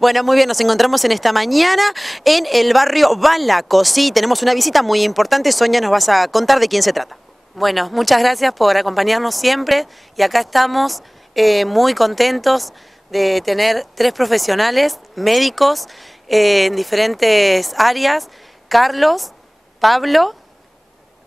Bueno, muy bien, nos encontramos en esta mañana en el barrio Balaco. Sí, tenemos una visita muy importante. Sonia, nos vas a contar de quién se trata. Bueno, muchas gracias por acompañarnos siempre y acá estamos eh, muy contentos de tener tres profesionales médicos eh, en diferentes áreas, Carlos, Pablo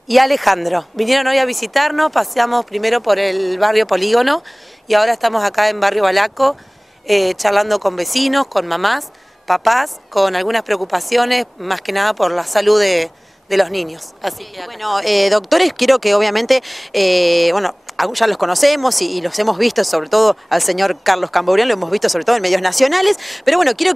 y Alejandro. Vinieron hoy a visitarnos, paseamos primero por el barrio Polígono y ahora estamos acá en barrio Balaco eh, charlando con vecinos, con mamás, papás, con algunas preocupaciones, más que nada por la salud de, los niños. Así bueno, eh, doctores, quiero que obviamente, eh, bueno, ya los conocemos y, los hemos visto, sobre todo al señor Carlos Camborian, lo hemos visto sobre todo en medios nacionales, pero bueno, quiero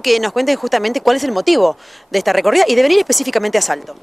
que nos cuenten justamente cuál es el motivo de esta recorrida y de venir específicamente a Salto.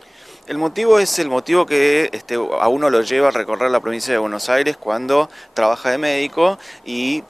El motivo es el motivo que este, a uno lo lleva a recorrer la provincia de Buenos Aires cuando trabaja de médico y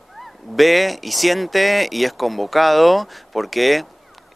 ve y siente y es convocado porque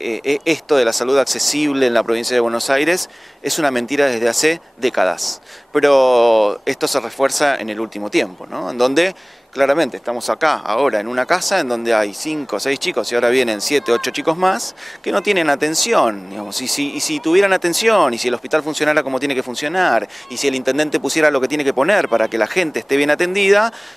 eh, eh, esto de la salud accesible en la provincia de Buenos Aires es una mentira desde hace décadas. Pero esto se refuerza en el último tiempo, ¿no? En donde claramente estamos acá, ahora, en una casa en donde hay cinco o seis chicos y ahora vienen siete, ocho chicos más que no tienen atención. Digamos. Y, si, y si tuvieran atención, y si el hospital funcionara como tiene que funcionar, y si el intendente pusiera lo que tiene que poner para que la gente esté bien atendida,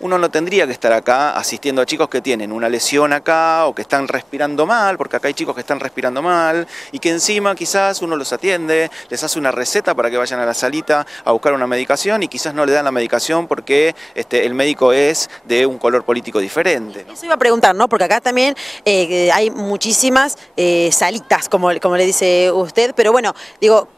uno no tendría que estar acá asistiendo a chicos que tienen una lesión acá o que están respirando mal, porque acá hay chicos que están respirando mal y que encima quizás uno los atiende, les hace una receta para que vayan a la salita a buscar una medicación y quizás no le dan la medicación porque este, el médico es de un color político diferente. Eso iba a preguntar, ¿no? Porque acá también eh, hay muchísimas eh, salitas, como, como le dice usted, pero bueno, digo,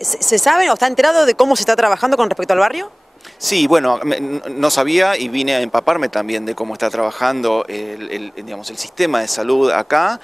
¿se sabe o está enterado de cómo se está trabajando con respecto al barrio? Sí, bueno, no sabía y vine a empaparme también de cómo está trabajando el, digamos, el sistema de salud acá,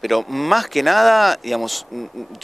pero más que nada, digamos,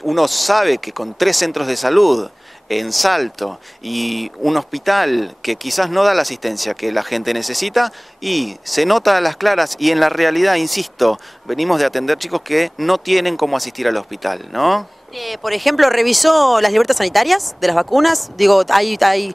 uno sabe que con tres centros de salud en Salto y un hospital que quizás no da la asistencia que la gente necesita y se nota a las claras y en la realidad, insisto, venimos de atender chicos que no tienen cómo asistir al hospital, ¿no? Eh, por ejemplo, ¿revisó las libertades sanitarias de las vacunas? Digo, hay, hay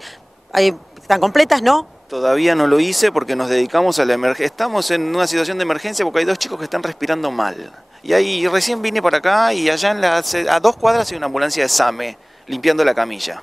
¿Están completas, no? Todavía no lo hice porque nos dedicamos a la emergencia. Estamos en una situación de emergencia porque hay dos chicos que están respirando mal. Y ahí recién vine para acá y allá en la, a dos cuadras hay una ambulancia de SAME limpiando la camilla.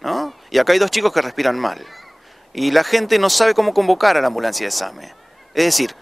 ¿no? Y acá hay dos chicos que respiran mal. Y la gente no sabe cómo convocar a la ambulancia de SAME. Es decir,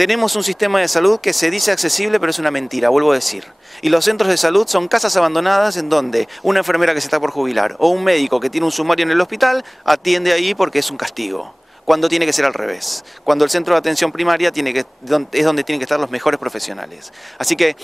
tenemos un sistema de salud que se dice accesible, pero es una mentira, vuelvo a decir. Y los centros de salud son casas abandonadas en donde una enfermera que se está por jubilar o un médico que tiene un sumario en el hospital atiende ahí porque es un castigo. Cuando tiene que ser al revés. Cuando el centro de atención primaria es donde tienen que estar los mejores profesionales. Así que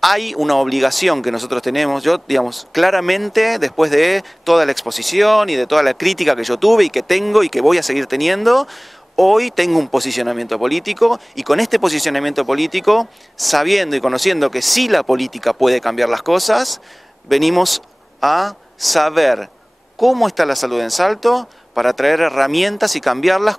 hay una obligación que nosotros tenemos, yo digamos, claramente después de toda la exposición y de toda la crítica que yo tuve y que tengo y que voy a seguir teniendo, Hoy tengo un posicionamiento político y con este posicionamiento político, sabiendo y conociendo que sí la política puede cambiar las cosas, venimos a saber cómo está la salud en Salto para traer herramientas y cambiarlas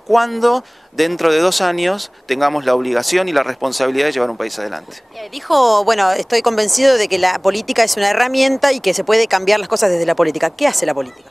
cuando dentro de dos años tengamos la obligación y la responsabilidad de llevar un país adelante. Eh, dijo, bueno, estoy convencido de que la política es una herramienta y que se puede cambiar las cosas desde la política. ¿Qué hace la política?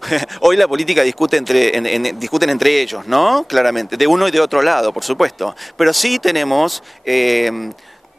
Hoy la política discute entre, discuten entre ellos, ¿no? Claramente, de uno y de otro lado, por supuesto. Pero sí tenemos... Eh,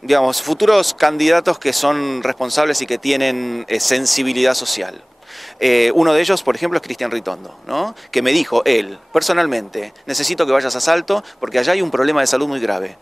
digamos, futuros candidatos que son responsables y que tienen eh, sensibilidad social. Eh, uno de ellos, por ejemplo, es Cristian Ritondo, ¿no? que me dijo él, personalmente, necesito que vayas a Salto porque allá hay un problema de salud muy grave.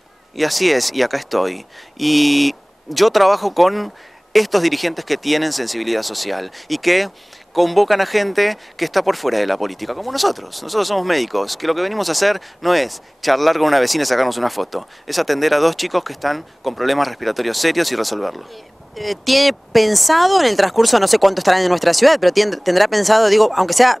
Y así es, y acá estoy. Y yo trabajo con estos dirigentes que tienen sensibilidad social y que convocan a gente que está por fuera de la política, como nosotros. Nosotros somos médicos, que lo que venimos a hacer no es charlar con una vecina y sacarnos una foto, es atender a dos chicos que están con problemas respiratorios serios y resolverlo. Eh, eh, ¿Tiene pensado en el transcurso, no sé cuánto estarán en nuestra ciudad, pero tendrá pensado, digo, aunque sea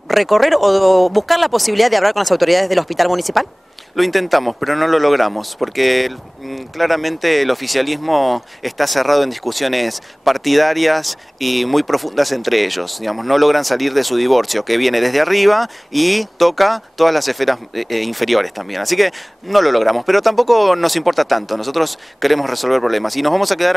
recorrer o buscar la posibilidad de hablar con las autoridades del hospital municipal? Lo intentamos, pero no lo logramos, porque mm, claramente el oficialismo está cerrado en discusiones partidarias y muy profundas entre ellos. Digamos, no logran salir de su divorcio, que viene desde arriba y toca todas las esferas eh, eh, inferiores también. Así que no lo logramos, pero tampoco nos importa tanto. Nosotros queremos resolver problemas y nos vamos a quedar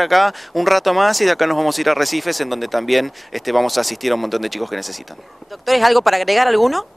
acá un rato más y de acá nos vamos a ir a Recifes, en donde también este, vamos a asistir a un montón de chicos que necesitan. Doctores, ¿algo para agregar alguno?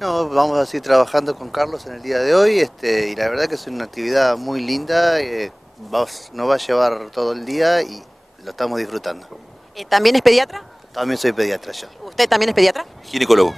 No, vamos a seguir trabajando con Carlos en el día de hoy este, y la verdad que es una actividad muy linda, eh, vos- nos va a llevar todo el día y lo estamos disfrutando. Eh, ¿También es pediatra? También soy pediatra yo. ¿Usted también es pediatra? Ginecólogo.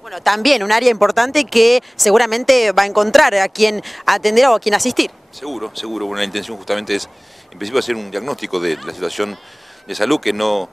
Bueno, también un área importante que seguramente va a encontrar a quien atender o a quien asistir. Seguro, seguro. Bueno, la intención justamente es, en principio, hacer un diagnóstico de la situación de salud que no,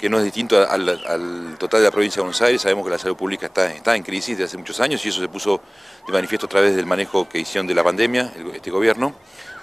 que no es distinto al, al total de la provincia de Buenos Aires. Sabemos que la salud pública está, está en crisis desde hace muchos años y eso se puso de manifiesto a través del manejo que hicieron de la pandemia, este gobierno.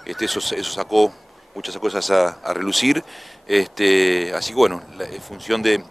Este, eso, eso sacó muchas cosas a, a relucir. Este, así que bueno, la, función de,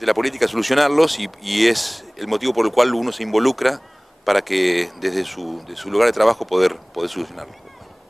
de la política solucionarlos y, y es el motivo por el cual uno se involucra para que desde su, de su lugar de trabajo poder, poder.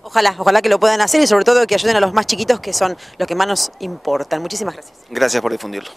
Ojalá, ojalá que lo puedan hacer y sobre todo que ayuden a los más chiquitos que son los que más nos importan. Muchísimas gracias. Gracias por difundirlo.